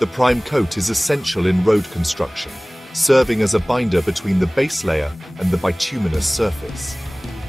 The prime coat is essential in road construction, serving as a binder between the base layer and the bituminous surface.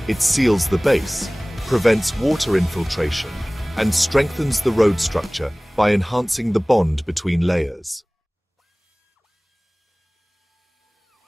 It seals the base, prevents water infiltration, and strengthens the road structure by enhancing the bond between layers.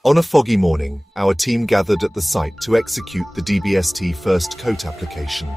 On a foggy morning, our team gathered at the site to execute the DBST first coat application.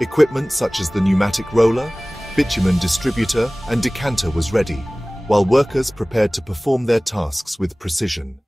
Equipment such as the pneumatic roller, bitumen distributor, and decanter was ready, while workers prepared to perform their tasks with precision.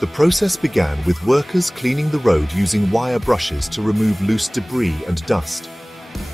The process began with workers cleaning the road using wire brushes to remove loose debris and dust.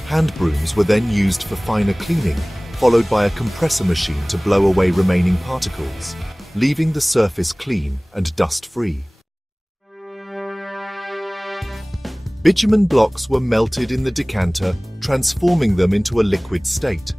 Hand brooms were then used for finer cleaning followed by a compressor machine to blow away remaining particles, leaving the surface clean and dust-free. Bitumen blocks were melted in the decanter, transforming them into a liquid state.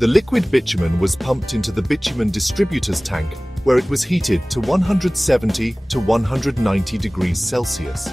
The liquid bitumen was pumped into the bitumen distributor's tank, where it was heated to 170 to 190 degrees Celsius.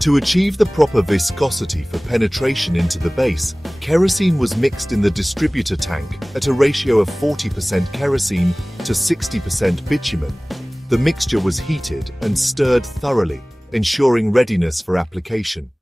To achieve the proper viscosity for penetration into the base, kerosene was mixed in the distributor tank at a ratio of 40% kerosene to 60% bitumen. The mixture was heated and stirred thoroughly, ensuring readiness for application.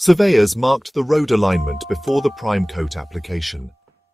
Surveyors marked the road alignment before the prime coat application.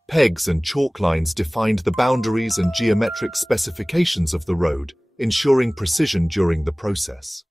Pegs and chalk lines defined the boundaries and geometric specifications of the road, ensuring precision during the process.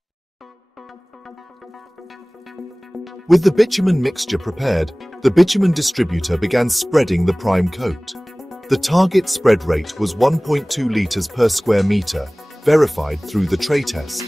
With the bitumen mixture prepared, the bitumen distributor began spreading the prime coat. The target spread rate was 1.2 litres per square metre, verified through the tray test.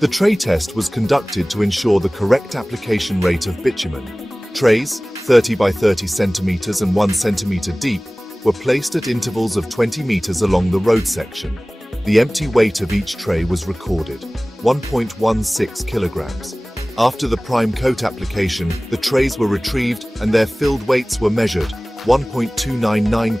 The tray test was conducted to ensure the correct application rate of bitumen. Trays, 30 by 30 centimetres and 1 centimetre deep, were placed at intervals of 20 metres along the road section, the empty weight of each tray was recorded, 1.16 kilograms. After the prime coat application, the trays were retrieved and their filled weights were measured, 1.299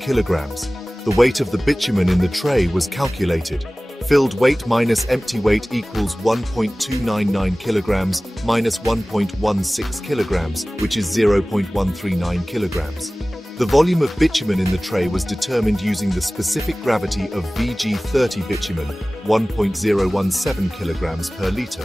kilograms. The weight of the bitumen in the tray was calculated. Filled weight minus empty weight equals 1.299 kilograms minus 1.16 kilograms, which is 0.139 kilograms. The volume of bitumen in the tray was determined using the specific gravity of VG30 bitumen, 1.017 kilograms per liter.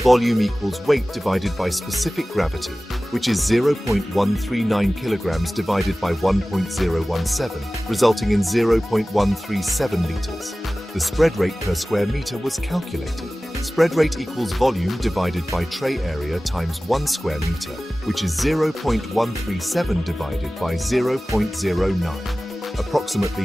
Volume equals weight divided by specific gravity, which is 0.139 kilograms divided by 1.017, resulting in 0.137 liters. The spread rate per square meter was calculated. Spread rate equals volume divided by tray area times 1 square meter, which is 0.137 divided by 0.09, approximately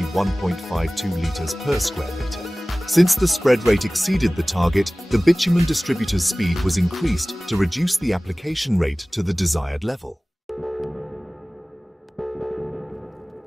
1.52 liters per square meter. Since the spread rate exceeded the target, the bitumen distributor's speed was increased to reduce the application rate to the desired level.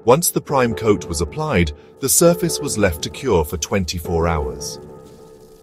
Once the prime coat was applied, the surface was left to cure for 24 hours.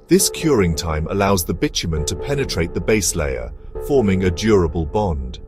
This curing time allows the bitumen to penetrate the base layer, forming a durable bond.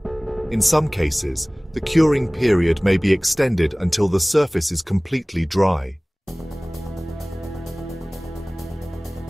In some cases, the curing period may be extended until the surface is completely dry.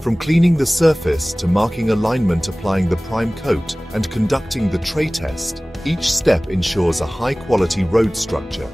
From cleaning the surface to marking alignment applying the prime coat and conducting the tray test, each step ensures a high-quality road structure.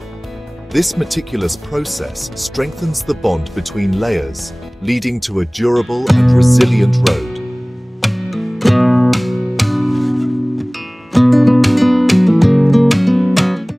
This meticulous process strengthens the bond between layers, leading to a durable and resilient road.